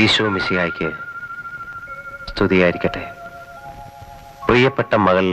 ഈശോ മിസിയായിക്ക് സ്തുതിയായിരിക്കട്ടെ. പ്രിയപ്പെട്ട മകൾ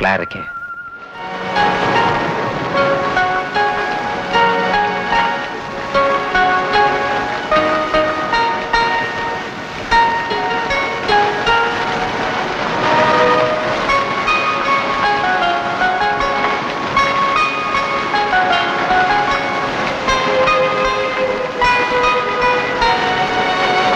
ക്ലാരയ്ക്ക്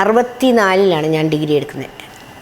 അറുപത്തിനാലിലാണ് ഞാൻ ഡിഗ്രി എടുക്കുന്നത്.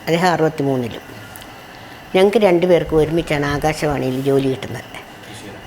അദ്ദേഹം അറുപത്തി മൂന്നിലും ഞങ്ങൾക്ക് രണ്ടുപേർക്കും ഒരുമിച്ചാണ് ആകാശവാണിയിൽ ജോലി കിട്ടുന്നത്.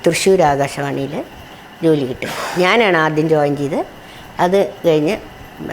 തൃശ്ശൂർ ആകാശവാണിയിൽ ജോലി കിട്ടും. ഞാനാണ് ആദ്യം ജോയിൻ ചെയ്ത് അത് കഴിഞ്ഞ്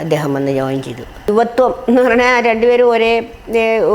അദ്ദേഹം വന്ന് ജോയിൻ ചെയ്തു. യുവത്വം എന്ന് പറഞ്ഞാൽ രണ്ടുപേരും ഒരേ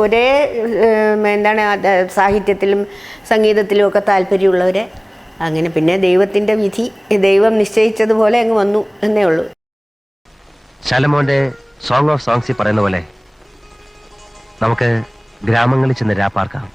ഒരേ എന്താണ് സാഹിത്യത്തിലും സംഗീതത്തിലും ഒക്കെ താല്പര്യമുള്ളവരെ. അങ്ങനെ പിന്നെ ദൈവത്തിന്റെ വിധി ദൈവം നിശ്ചയിച്ചതുപോലെ അങ്ങ് വന്നു എന്നേ ഉള്ളൂ. ശലമോന്റെ സോങ് ഓഫ് സോങ്സിൽ പറയുന്ന പോലെ നമുക്ക് ഗ്രാമങ്ങളിൽ ചെന്ന് രാപ്പാർക്കാം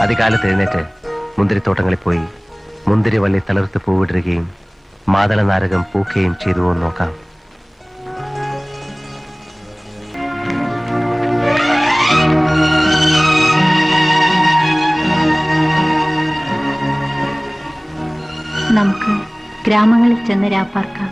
അധികാലത്ത് എഴുന്നേറ്റ് മുന്തിരിത്തോട്ടങ്ങളിൽ പോയി മുന്തിരിവള്ളി തളിർത്ത് പൂവിടുകയും മാതളനാരകം പൂക്കുകയും ചെയ്തുവോ നോക്കാം. നമുക്ക് ഗ്രാമങ്ങളിൽ ചെന്ന് രാപ്പാർക്കാം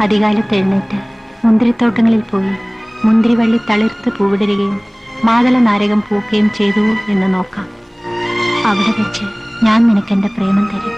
അധികാലത്ത് എഴുന്നേറ്റ് മുന്തിരിത്തോട്ടങ്ങളിൽ പോയി മുന്തിരിവള്ളി തളിർത്ത് പൂവിടരുകയും മാതള നാരകം പൂക്കുകയും ചെയ്തു എന്ന് നോക്കാം. അവിടെ വെച്ച് ഞാൻ നിനക്കെന്റെ പ്രേമം തരും.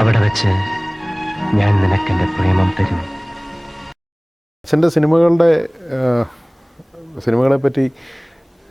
അവിടെ വെച്ച് ഞാൻ നിനക്കെന്റെ പ്രേമം തരും. അച്ഛന്റെ സിനിമകളുടെ സിനിമകളെ പറ്റി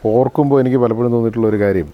ഓർക്കുമ്പോൾ എനിക്ക് പലപ്പോഴും തോന്നിയിട്ടുള്ള ഒരു കാര്യം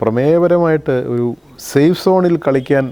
പ്രമേയപരമായിട്ട് ഒരു സേഫ് സോണിൽ കളിക്കാൻ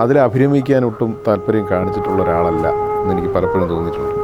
അതിൽ അഭിരമിക്കാൻ ഒട്ടും താല്പര്യം കാണിച്ചിട്ടുള്ള ഒരാളല്ല എന്നെനിക്ക് പലപ്പോഴും തോന്നിയിട്ടുണ്ട്.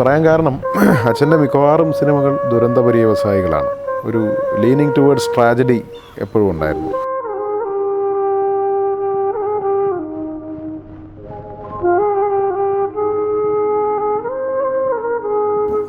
പറയാൻ കാരണം അച്ഛന്റെ മിക്കവാറും സിനിമകൾ ദുരന്ത പര്യവസായികളാണ്. ഒരു ലീനിങ് ടുവേർഡ്സ് ട്രാജഡി എപ്പോഴും ഉണ്ടായിരുന്നു.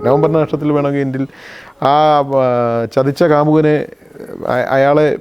നവംബർ നക്ഷത്രത്തിൽ വേണമെങ്കിൽ ഇന്ത്യയിൽ ആ ചതിച്ച കാമുകനെ അയാളെ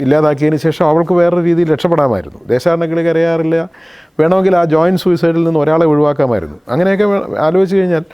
ഇല്ലാതാക്കിയതിന് ശേഷം അവൾക്ക് വേറൊരു രീതിയിൽ രക്ഷപ്പെടാമായിരുന്നു. ദേശാടനക്കിളി കരയാറില്ല. വേണമെങ്കിൽ ആ ജോയിന്റ് സൂയിസൈഡിൽ നിന്ന് ഒരാളെ ഒഴിവാക്കാമായിരുന്നു. അങ്ങനെയൊക്കെ ആലോചിച്ച് കഴിഞ്ഞാൽ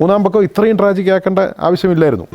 മൂന്നാം പക്കം ഇത്രയും ട്രാജിക് ആക്കേണ്ട ആവശ്യമില്ലായിരുന്നു.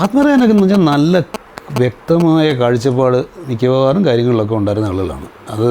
പത്മരാജനൊക്കെ എന്ന് വെച്ചാൽ നല്ല വ്യക്തമായ കാഴ്ചപ്പാട് മിക്കവാറും കാര്യങ്ങളിലൊക്കെ ഉണ്ടായിരുന്ന ആളുകളാണ്. അത്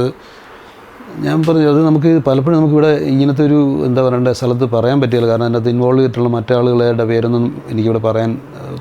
ഞാൻ പറഞ്ഞു അത് നമുക്ക് പലപ്പോഴും നമുക്കിവിടെ ഇങ്ങനത്തെ ഒരു എന്താ പറയേണ്ട സ്ഥലത്ത് പറയാൻ പറ്റില്ല. കാരണം അതിനകത്ത് ഇൻവോൾവ് ചെയ്തിട്ടുള്ള മറ്റാളുകളുടെ പേരൊന്നും എനിക്കിവിടെ പറയാൻ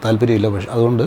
താല്പര്യമില്ല. പക്ഷെ അതുകൊണ്ട്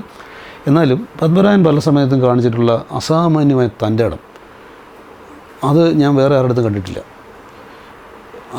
എന്നാലും പത്മരായൻ പല സമയത്തും കാണിച്ചിട്ടുള്ള അസാമാന്യമായ തന്റെ ഇടം അത് ഞാൻ വേറെ ആരുടെ കണ്ടിട്ടില്ല.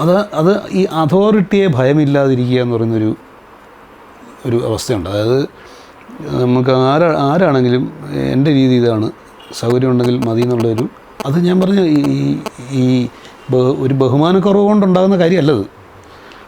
അത് അത് ഈ അതോറിറ്റിയെ ഭയമില്ലാതിരിക്കുക എന്ന് പറയുന്നൊരു ഒരു അവസ്ഥയുണ്ട്. അതായത് നമുക്ക് ആരാ ആരാണെങ്കിലും എന്റെ രീതി ഇതാണ് സൗകര്യം ഉണ്ടെങ്കിൽ മതി എന്നുള്ളൊരു അത് ഞാൻ പറഞ്ഞ ഈ ഈ ഒരു ബഹുമാനക്കുറവ് കൊണ്ടുണ്ടാകുന്ന കാര്യമല്ലത്.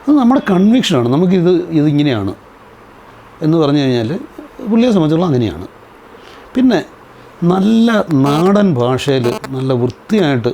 അത് നമ്മുടെ കൺവിക്ഷനാണ് നമുക്കിത് ഇതിങ്ങനെയാണ് എന്ന് പറഞ്ഞു കഴിഞ്ഞാൽ പുള്ളിയെ സംബന്ധിച്ചുള്ള അങ്ങനെയാണ്. പിന്നെ നല്ല നാടൻ ഭാഷയിൽ നല്ല വൃത്തിയായിട്ട്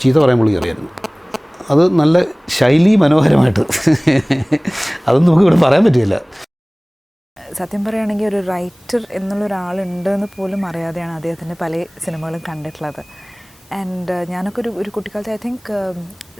ചീത്ത പറയാൻ പുള്ളി അറിയായിരുന്നു. അത് നല്ല ശൈലി മനോഹരമായിട്ട്. അതൊന്നും നമുക്ക് ഇവിടെ പറയാൻ പറ്റില്ല. സത്യം പറയുകയാണെങ്കിൽ ഒരു റൈറ്റർ എന്നുള്ള ഒരാളുണ്ട് എന്ന് പോലും അറിയാതെയാണ് അദ്ദേഹത്തിന്റെ പല സിനിമകളും കണ്ടിട്ടുള്ളത്. ആൻഡ് ഞാനൊക്കെ ഒരു ഒരു കുട്ടിക്കാലത്ത് ഐ തിങ്ക്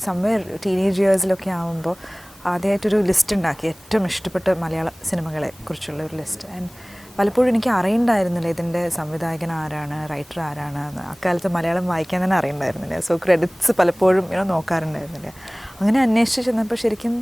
സംവെയർ ടീനേജ് ഇയേഴ്സിലൊക്കെ ആകുമ്പോൾ ആദ്യമായിട്ടൊരു ലിസ്റ്റ് ഉണ്ടാക്കി. ഏറ്റവും ഇഷ്ടപ്പെട്ട മലയാള സിനിമകളെ കുറിച്ചുള്ള ഒരു ലിസ്റ്റ് ആൻഡ് പലപ്പോഴും എനിക്ക് അറിയണ്ടായിരുന്നില്ല ഇതിന്റെ സംവിധായകൻ ആരാണ് റൈറ്റർ ആരാണ്. അക്കാലത്ത് മലയാളം വായിക്കാൻ തന്നെ അറിയണ്ടായിരുന്നില്ല. സോ ക്രെഡിറ്റ്സ് പലപ്പോഴും ഇങ്ങനെ നോക്കാറുണ്ടായിരുന്നില്ല. അങ്ങനെ അന്വേഷിച്ച് ചെന്നപ്പോൾ ശരിക്കും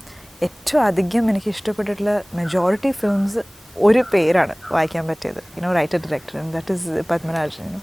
ഏറ്റവും അധികം എനിക്ക് ഇഷ്ടപ്പെട്ടിട്ടുള്ള മെജോറിറ്റി ഫിലിംസ് ഒരു പേരാണ് വായിക്കാൻ പറ്റിയത്. You know writer director that is Padmarajan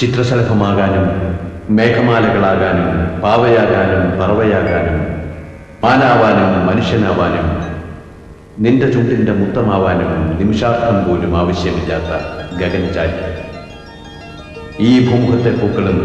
ചിത്രശലഭമാകാനും മേഘമാലകളാകാനും പാവയാകാനും പറവയാകാനും മാനാവാനും മനുഷ്യനാവാനും നിന്റെ ചുണ്ടിന്റെ മുത്തമാവാനും നിമിഷാർത്ഥം പോലും ആവശ്യമില്ലാത്ത ഗഗൻചാരി ഈ ഭൂമുഖത്തെ പൂക്കളും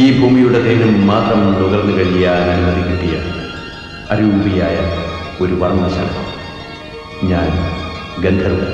ഈ ഭൂമിയുടെ തേനും മാത്രം നുകർന്നു കഴിയാൻ അനുമതി കിട്ടിയ അരൂപിയായ ഒരു വർണശാല ഞാൻ ഗന്ധർവൻ.